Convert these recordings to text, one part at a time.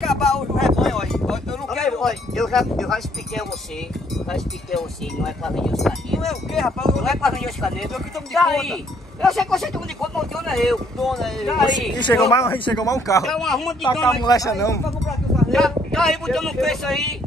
acabar o rebanho, olha. Eu não quero. Olha, eu já, eu já expliquei a você, eu já expliquei a você, não é pra vender os Não caneiros. é o quê, rapaz? Eu Não é pra vender os caneiros. Eu que tomo de Tá conta. aí. Eu sei que você toma de conta, mas o dono é eu. Dona, eu. Tá aí. E chegou mais, chegou mais um carro. É uma arruma de Tá dono. com a aí. molecha não. O. Tá, tá aí botando um preço aí.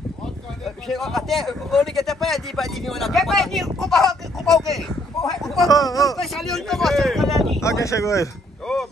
Chegou até, eu liguei até pra Edir, pra Edir vir olhar Quer pra pedir, comprar comprar o quê? Comprar o preço ali onde eu gosto de olhar ali. Olha quem chegou aí.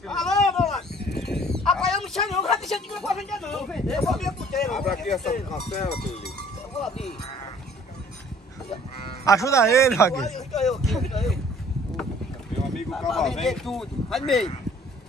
Alô, boa. Rapaz, eu não sei não, você não vai vender não. Eu vou abrir a puteira. Abre aqui essa cancela, filho. Eu vou abrir. Ajuda ele, Raquel. eu estou eu aqui, eu estou eu. Meu amigo Pra Cavazinho. vender tudo. Vai meio.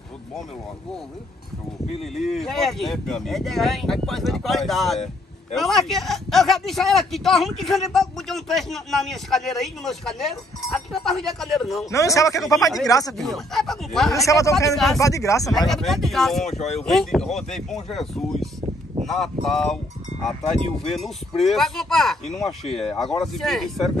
Tudo bom, meu logo? Bom, viu? O Pilili, é, quanto Gui? tempo, meu amigo? É pode ver de qualidade. É. É Não, aqui, eu já disse a ela aqui, tô arrumando de caneiro, botando preço na, na minhas caneiras aí, nos meus caneiros. Aqui não é pra vender caneiro, não. Não, esse cara quer comprar mais de graça, filho. Não é pra comprar. Esse cara é estão pra querendo de graça. comprar de graça, mas. É Vem de longe, ó. Eu de, rodei Bom Jesus, Natal, atrás de UV nos Vai preços. comprar. E não achei, é. Agora se Sei. disseram que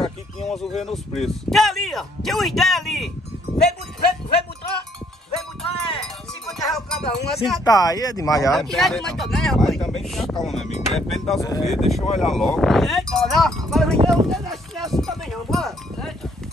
aqui tinha umas UV nos preços. Tem ali, ó. Tem uns 10 ali. Vem, vem, vem botar, vem botar é 50 reais cada um. É Sim, verdade. tá aí, é demais já. Aqui é demais também, Mas rapaz. também tenha calma, meu amigo. Depende das UV, deixa eu olhar logo. Eita, olha, agora vem eu não é assim também não, bora.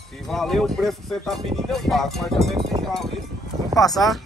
Se valer o preço que você tá pedindo, eu pago. Mas também se valer, Vou passar.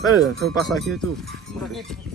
Pera aí, deixa eu passar aqui tu. valer também.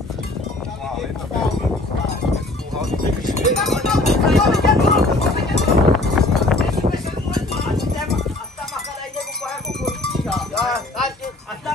Esse curral de vez.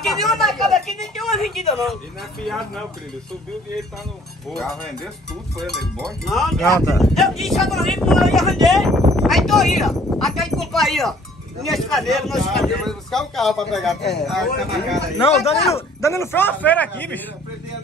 Que nem uma marcada aqui, nem tem uma vendida não. E não é fiado não, querido. Subiu e ele tá no bolso. Já vendesse tudo, foi ele bom. Não, Não, tá. eu disse a Dorico que não ia vender. Aí tô aí, ó. Até de comprar aí, ó. Nesse cadeiro, nesse cadeiro. buscar um carro pra pegar. É. Não, Danilo, Danilo foi uma feira aqui, bicho.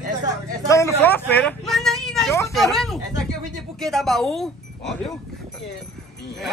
Essa, essa, Danilo foi uma feira. Mas nem, nem eu tô feira. vendo. essa aqui eu vendi porque da baú. Ó, viu? É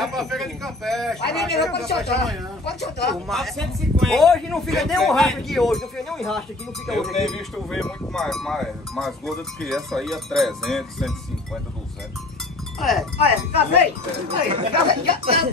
pra feira de Campeste. Aí ninguém pode soltar. Pode soltar. Hoje não fica nem um rastro aqui hoje. Não fica nem um rastro aqui, não fica Eu hoje tenho aqui. visto o V muito mais, mais, mais gorda do que essa aí, a 300, 150, 200. É, olha, gravei.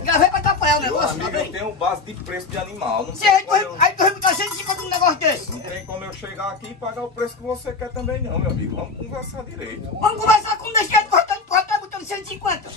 Gravei, pra atrapalhar o Meu negócio, amigo, eu tenho base de preço de animal. Não Você tem, aí como tu eu, aí tu vai botar 150 num negócio desse. não tem como eu chegar aqui e pagar o preço que você quer também não, meu amigo. Vamos conversar direito. Vamos conversar com o desse jeito, cortando, cortando, botando 150.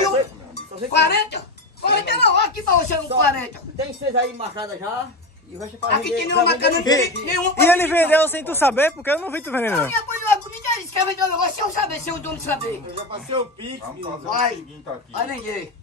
E o- 40? 40 não, olha aqui pra você um 40. Tem seis aí marcadas já. E o resto é pra Aqui tem nenhuma cana, ninguém. nenhuma E ele vendeu sem tu saber, porque eu não vi tu vendendo. Não, não. minha coisa é bonita é isso, quer vender um negócio sem eu saber, sem o dono saber. Eu já passei o Pix, Vamos menino. fazer Vai. o seguinte aqui. Olha ninguém.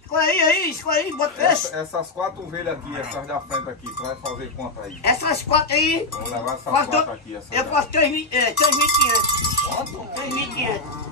Escolhe aí, aí, escolhe aí, bota. Essa- essas quatro ovelhas aqui, essas da frente aqui, tu vai fazer quanto aí? Essas quatro aí, Vamos levar essas quatro aqui. Essas eu posso 3.500. É, 3.500. Quanto? 3.500.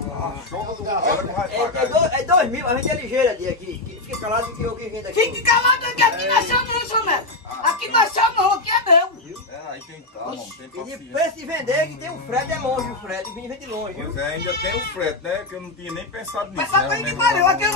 Show do Ela que vai É, dois, é mil, mas vende é ligeira ali aqui. Fica calado que eu que vendo aqui. Fique calado que aqui não é seu não, seu neto. Aqui não é seu não, aqui é meu. É, aí tem calma, tem E de paciência. preço de vender, que tem um frete, é longe o frete. Vem vem de longe. Pois é, ainda tem o frete, né? Que eu não tinha nem pensado Mas nisso. tá né? que O pariu, aqui, não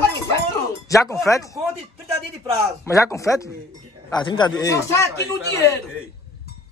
vai de frete. Já com frete? conto e 30 dias de prazo. Mas já com frete? Ah, 30 dias. Só sai aqui no dinheiro.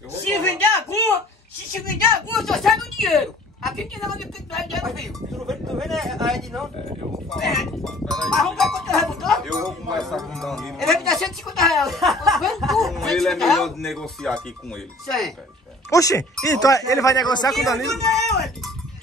Se vender alguma, se vender alguma, só sai no dinheiro. Aqui não tem negócio de dinheiro vivo. Tu não vende, tu vende a a Ed não? É, eu vou falar. É. Mas vamos ver quanto ele vai botar. Eu vou conversar com o Danilo. Ele vai me dar 150 reais. Vendo tudo, Com ele é 150 melhor reais. de negociar aqui com ele. Sim. Peraí, peraí. Oxi, então ele vai negociar com o Dinheiro Danilo? não é, ué.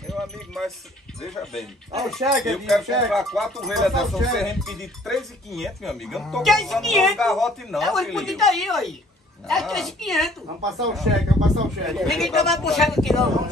Meu amigo, mas veja bem. Olha o cheque, Eu quero cheque. comprar quatro ovelhas o dessas. Você me pedir 3,500, meu amigo. Eu não tô Que é comprando esse 500? um garrote, não, É o filho. bonito aí, ó. Aí. É 3,500. Vamos passar o cheque, vamos passar o cheque. Ninguém toma pro cheque aqui não.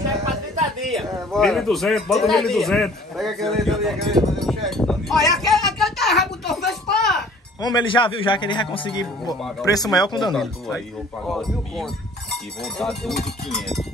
É, bora. 1.200, bota 1.200. Pega aquele ali, aquele ali, fazer o cheque. Olha, aquele, aquele tá já botou fez pra... Homem, ele já viu já que ele vai conseguir pagar preço maior com o Danilo. Aí, vou pagar os mil conto. e vou dar 2,500.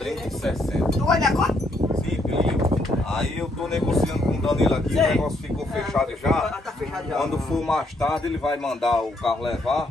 3,60. Tu vai dar conta? Sim, Felipe. Aí eu tô negociando com o Danilo aqui, o negócio ficou fechado já. Ah, tá fechado já. Quando for mais tarde, ele vai mandar o carro levar.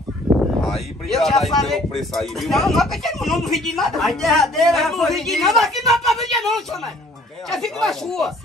Aí, Eu obrigado já aí falei. pelo preço aí, viu? Não, não, porque não, não vendi nada. A enterradeira já Eu não vendi nada, aqui não é pra vender não, senhor Neto. Já fica na sua.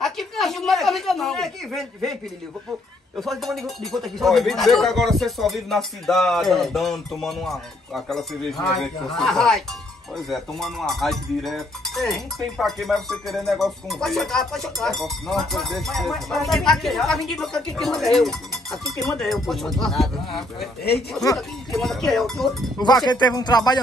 Aqui fica na sua, não é pra vender não. Não é vem, vem, vou- Eu só estou de de conta aqui. Só Olha, vem dizer que agora você só vive na cidade, andando, tomando uma, aquela cervejinha que você Ah. Pois é, tomando uma hype direto. É. Não tem pra quê, mas você querer negócio com Pode soltar, pode soltar. Negócio, não, pois deixa mas- deixa. mas- Aqui, aqui não tá vendido, aqui quem manda é eu. Aqui quem manda é eu, pode. Eita. Pode soltar, aqui quem manda aqui é eu. Eu- O vaqueiro teve um trabalho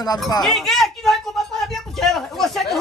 andado pra. Ninguém aqui vai comprar para a minha puteira. Eu sei que eu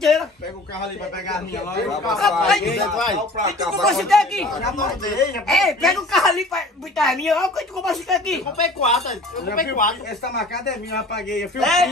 puteira. Pega o carro ali pra pegar as minhas lá. Vai pra Rapaz, sair, vai. vai pra E tu comprou vai esse pra- daqui? Já mandei, já Ei, pega o carro ali pra botar as minhas. Olha o que tu comprou esse daqui. comprei quatro. Eu comprei quatro. Esse tá marcado é meu, já paguei. Eu fui o É,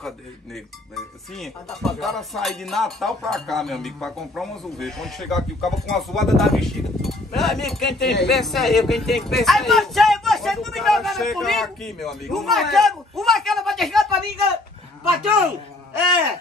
cadê, nego? Assim, o cara sair de Natal pra cá, meu amigo, pra comprar umas uveiras. Quando chegar aqui, o cara com uma zoada da bexiga. Meu amigo, quem tem peça é eu, quem tem peça Aí é eu. você, você, Quando tu o me jogando chega comigo. aqui, meu amigo, O não é- vaqueiro, o vaqueiro vai deixar pra mim, né? patrão, é, vem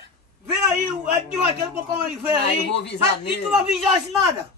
aí, o é que o vaqueiro comprou uma Ah, aí, eu vou avisar mas e tu não avisasse nada?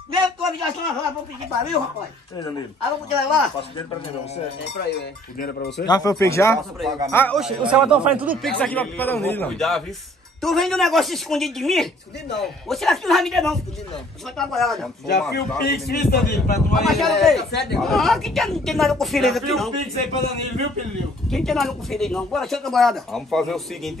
Mesmo tu avisasse nada, eu vou pedir barril, rapaz. Ei, Danilo, Aí vamos te levar. passa o dinheiro pra quem? Pra você? É pra eu, é. O dinheiro é pra você? Já foi o Pix já? O Ah, oxe, caras estão fazendo tudo Pix aqui pra Danilo, cuidar, viu? Tu vende um negócio escondido de mim? Escude não, Você acha que tu não vai me dar não? escude não. Eu trabalhado. Quando for Já fui o Pix, viu, Danilo? Pra tu Mas aí. já não É, tem. tá nego? Ah, aqui tem- não tem nada com filho Já aqui fui o não. Pix aí pra Danilo, viu, Pilinho? Quem tem nada com filho não? Bora, seu camarada. Vamos fazer o seguinte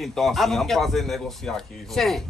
então, assim, Ah, vamos porque- fazer negociar aqui. viu? Sim.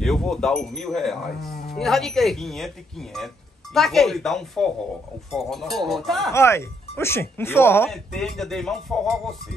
Eu vou dar os mil reais, E nós de quê? 500 e 500. Pra e quê? vou lhe dar um forró. O forró nós Forró, tá? Ai, oxi, um Eu forró. aumentei, ainda dei mais um forró a você.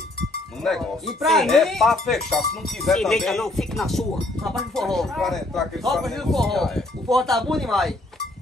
No negócio. E pra é mim- pra fechar, se não quiser Se também. deita não, fique na sua. Rapaz do forró. Para entrar aqui, Ó, só prefiro o forró. é. O forró tá bom demais.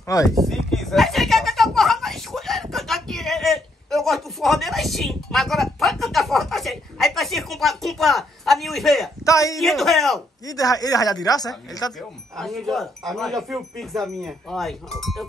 Ai. Se quiser. Mas você quer cantar forró, mas ele cantar aqui. é, é, Eu gosto do forró dele, mas sim. Mas agora, pode cantar forró, tá certo. Aí pra você comprar, comprar a minha uveia. Tá aí, 500 mano. real. E ele já de graça, é? Ele tá... A minha já, a minha já fui o Pix, a minha. Ai, eu...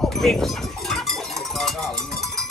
O Pix. Uma galinha.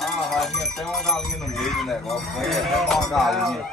Ah, vai vir até uma galinha no meio do negócio. Vai vir até uma galinha.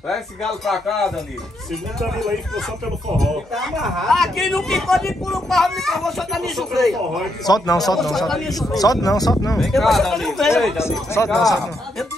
Traz esse galo pra cá, Danilo. Segundo Danilo aí, ficou só pelo forró. Tá amarrado. Aqui não picou de pulo carro, me pagou só camisa feia. Forró, ele Solta não, solta não, solta. Solta não, solta não. Vem cá, Danilo. Solta não, cá. solta não.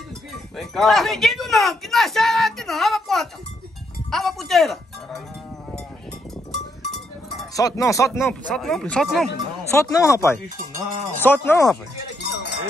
Vem Tá cá. vendido não, que não é sério aqui não. Abre a porta. Abre a puteira. Solta não, solta não, solta não, solta não. Solta não, rapaz. Não. Solta não, rapaz.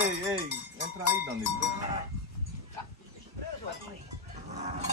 Ei, ei. Entra aí, Danilo.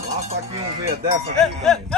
Lança aqui um V dessa aqui, Danilo.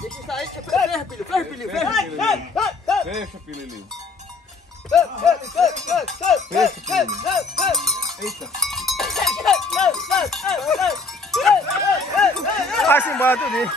Deixa deixa fecha, filho, fecha, filho, fecha. Pilili. Eita. Vai-se embora tudinho.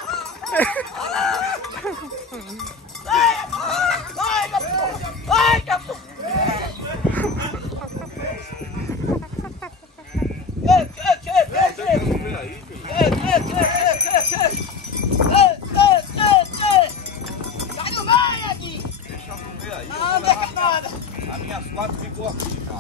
Sai do meio aqui. Deixa eu ver aí. Não, deixa nada. As minhas quatro ficou aqui já.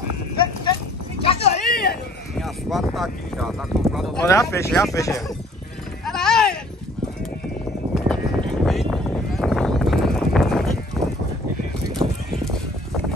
Fica aí. Minhas quatro tá aqui já. Tá comprado. Ó, Já fecha, já fecha.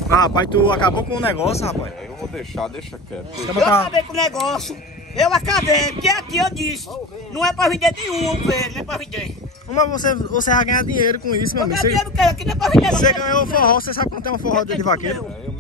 Ah, rapaz, tu acabou com o negócio, rapaz. Eu vou deixar, deixa quieto. Eu Eu acabei com o negócio. Eu acabei, porque aqui eu disse. Não é pra vender nenhum, velho. Não é pra vender. Mas você, você vai ganhar dinheiro com isso, meu Eu amigo. ganhei Você, dinheiro, cara. Aqui não é pra vender. você ganhou o forró, você sabe quanto é um forró de vaqueiro? É, eu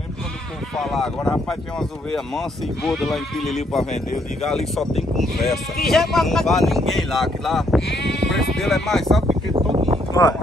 for falar agora, rapaz, tem umas ovelhas mansas e gordas lá em Pilili pra vender. Eu digo, ali só tem conversa. Quiser pra Não vá ninguém lá, que lá o preço dele é mais alto do que todo mundo. Olha.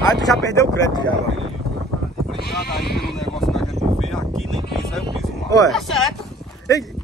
Aí tu já perdeu o crédito já, agora. Obrigado aí pelo negócio que a gente fez aqui, nem piso, aí eu piso lá. Olha. Tá certo. Ei,